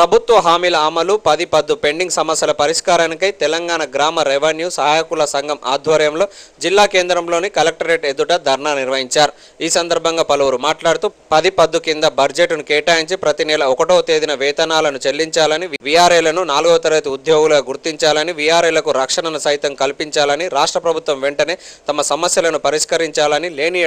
ప్రభుత్వ హామీల అమలు పది పద్దు పెండింగ్ సమస్యల పరిష్కారానికై తెలంగాణ గ్రామ రెవెన్యూ సహాయకుల సంఘం ఆధ్వర్యంలో జిల్లా కేంద్రంలోని కలెక్టరేట్ ఎదుట ధర్నా నిర్వహించారు. ఈ సందర్భంగా పలువురు మాట్లాడుతూ పది పద్దు కింద బడ్జెట్ను కేటాయించి ప్రతి నెల ఒకటవ తేదీన వేతనాలను చెల్లించాలని వీఆర్ఏలను నాలుగవ తరగతి ఉద్యోగులుగా గుర్తించాలని వీఆర్ఏలకు రక్షణను సైతం కల్పించాలని రాష్ట్ర ప్రభుత్వం వెంటనే తమ సమస్యలను పరిష్కరించాలని లేని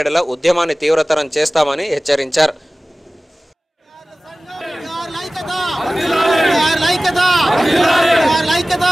ఎడల ఉద్యమాన్ని తీవ్రతరం చేస్తామని హెచ్చరించారు. ఐక్యత! ఐక్యత!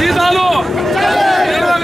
జీతాలు!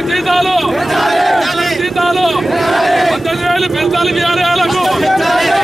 జీతాలు! జీతాలు! పద్దెనిమిది వేలు పెంచాలి బీఆర్ఏలకు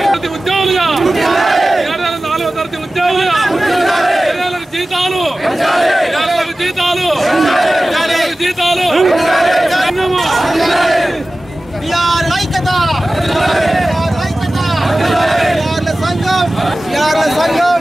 ప్రతి ఉద్యోగులుగా! బీఆర్ఏల నాలుగో తరగతి ఉద్యోగులుగా! జీతాలు బీఆర్ఏలకు జీతాలు బీఆర్ఏలకు జీతాలు సంఘము బిహార్ లైకదా బిహార్ లైకదా బిహార్ సంఘం బిహార్ సంఘం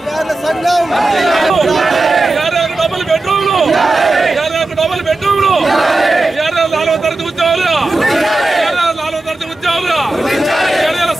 బిహార్ సంఘం బీఆర్ఏలకు డబుల్ బెడ్రూమ్లు బీఆర్ఏలకు డబుల్ బెడ్రూమ్లు బీఆర్ఏ నాలుగో తరగతి ఉద్యోగులుగా బీఆర్ఏ నాలుగో తరగతి ఉద్యోగులుగా బీఆర్ఏల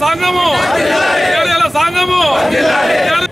సంఘము. బీఆర్ఏల సంఘము.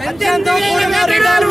పద్దెనిమిది వేల వేతనాలు.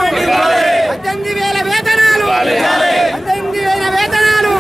పద్దెనిమిది వేల వేతనాలు. వేల వేతనాలు.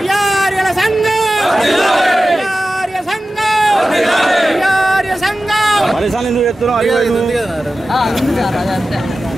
బిహారీల సంఘం. బిహారీల సంఘం. బిహారీల సంఘం.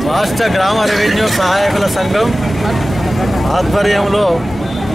రాష్ట్ర గ్రామ రెవెన్యూ సహాయకుల సంఘం ఆధ్వర్యంలో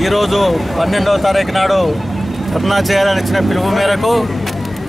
ఈరోజు పన్నెండవ తారీఖు నాడు ధర్నా చేయాలని ఇచ్చిన పిలుపు మేరకు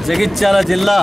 జగిత్యాల జిల్లా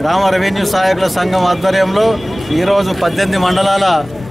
గ్రామ రెవెన్యూ సహాయకుల సంఘం ఆధ్వర్యంలో ఈరోజు పద్దెనిమిది మండలాల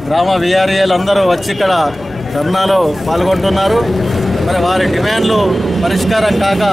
గ్రామ విఆర్ఏలందరూ వచ్చి ఇక్కడ ధర్నాలో పాల్గొంటున్నారు. మరి వారి డిమాండ్లు పరిష్కారం కాక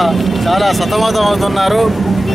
చాలా సతమతం అవుతున్నారు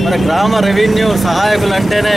మరి గ్రామ రెవెన్యూ సహాయకులు అంటేనే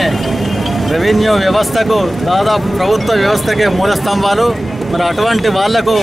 రెవెన్యూ వ్యవస్థకు దాదాపు ప్రభుత్వ వ్యవస్థకే మూల స్తంభాలు. మరి అటువంటి వాళ్ళకు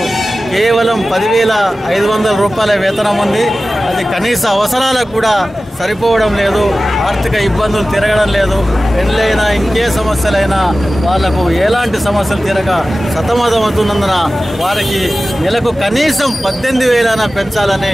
కేవలం పదివేల ఐదు వందల రూపాయల వేతనం ఉంది. అది కనీస అవసరాలకు కూడా సరిపోవడం లేదు. ఆర్థిక ఇబ్బందులు తిరగడం లేదు. పెళ్ళైనా ఇంకే సమస్యలైనా వాళ్ళకు ఎలాంటి సమస్యలు తిరగ సతమతమవుతున్నందున వారికి నెలకు కనీసం పద్దెనిమిది వేలైనా పెంచాలని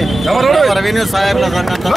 రెవెన్యూ సహాయకుల సంఘం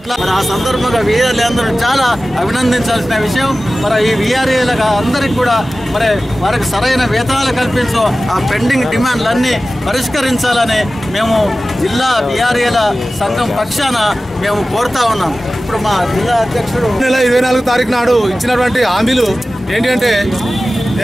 పట్ల మరి ఆ సందర్భంగా వీఆర్ఏలందరూ చాలా అభినందించాల్సిన విషయం. మరి ఈ వీఆర్ఏలకు అందరికి కూడా మరి వారికి సరైన వేతనాలు కల్పించు ఆ పెండింగ్ డిమాండ్లన్నీ పరిష్కరించాలని మేము జిల్లా వీఆర్ఏల సంఘం పక్షాన మేము కోరుతా ఉన్నాం. ఇప్పుడు మా జిల్లా అధ్యక్షుడు నెల ఇరవై నాలుగు తారీఖు నాడు ఇచ్చినటువంటి హామీలు ఏంటంటే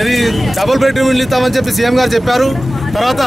ఇది డబుల్ బెడ్రూమ్ ఇల్లు ఇస్తామని చెప్పి సీఎం గారు చెప్పారు. తర్వాత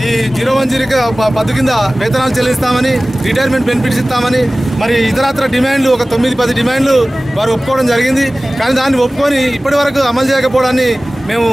ఈ జీరో వన్ జీరో పద్దు కింద వేతనాలు చెల్లిస్తామని రిటైర్మెంట్ బెనిఫిట్స్ ఇస్తామని మరి ఇతరత్ర డిమాండ్లు ఒక తొమ్మిది పది డిమాండ్లు వారు ఒప్పుకోవడం జరిగింది. కానీ దాన్ని ఒప్పుకొని ఇప్పటి వరకు అమలు చేయకపోవడాన్ని మేము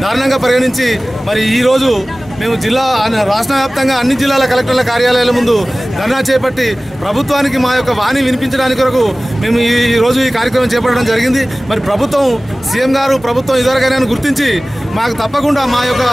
దారుణంగా పరిగణించి మరి ఈరోజు మేము జిల్లా రాష్ట్ర వ్యాప్తంగా అన్ని జిల్లాల కలెక్టర్ల కార్యాలయాల ముందు ధర్నా చేపట్టి ప్రభుత్వానికి మా యొక్క వాణి వినిపించడానికి కొరకు మేము ఈ రోజు ఈ కార్యక్రమం చేపట్టడం జరిగింది. మరి ప్రభుత్వం సీఎం గారు ప్రభుత్వం ఇదివరకైనా గుర్తించి మాకు తప్పకుండా మా యొక్క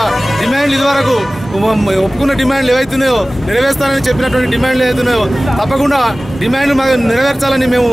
డిమాండ్లు ఇదివరకు ఒప్పుకున్న డిమాండ్లు ఏవైతున్నాయో నెరవేర్స్తానని చెప్పినటువంటి డిమాండ్లు ఏవైతున్నాయో తప్పకుండా డిమాండ్లు మాకు నెరవేర్చాలని మేము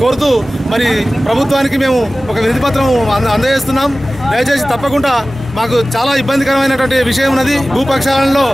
కోరుతూ మరి ప్రభుత్వానికి మేము ఒక విధిపత్రం అంద- అందజేస్తున్నాం. దయచేసి తప్పకుండా మాకు చాలా ఇబ్బందికరమైనటువంటి విషయం ఉన్నది. భూపక్షాలలో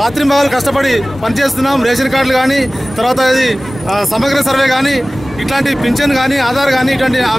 రాత్రి మగలు కష్టపడి పనిచేస్తున్నాం. రేషన్ కార్డులు కానీ తర్వాత ఇది సమగ్ర సర్వే కానీ ఇట్లాంటి పింఛన్ కానీ ఆధార్ కానీ ఇట్లాంటి ఆ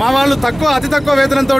మా వాళ్ళు తక్కువ అతి తక్కువ వేతనంతో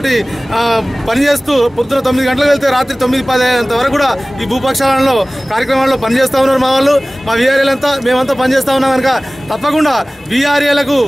పనిచేస్తూ పొద్దున తొమ్మిది గంటలకు వెళ్తే రాత్రి తొమ్మిది పది వరకు కూడా ఈ భూపక్షాలలో కార్యక్రమాల్లో పనిచేస్తూ ఉన్నారు మా వాళ్ళు. మా వీఆర్ఏలంతా మేమంతా పనిచేస్తూ ఉన్నాం కనుక తప్పకుండా వీఆర్ఏలకు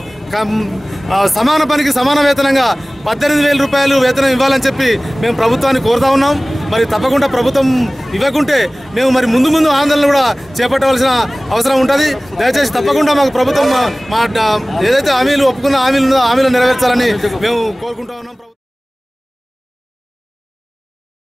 సమాన పనికి సమాన వేతనంగా పద్దెనిమిది వేల రూపాయలు వేతనం ఇవ్వాలని చెప్పి మేము ప్రభుత్వాన్ని కోరుతా ఉన్నాం. మరి తప్పకుండా ప్రభుత్వం ఇవ్వకుంటే మేము మరి ముందు ముందు ఆందోళన కూడా చేపట్టవలసిన అవసరం ఉంటుంది. దయచేసి తప్పకుండా మాకు ప్రభుత్వం మా- ఏదైతే హామీలు ఒప్పుకున్న హామీలు ఉందో హామీలు నెరవేర్చాలని మేము కోరుకుంటా ఉన్నాం.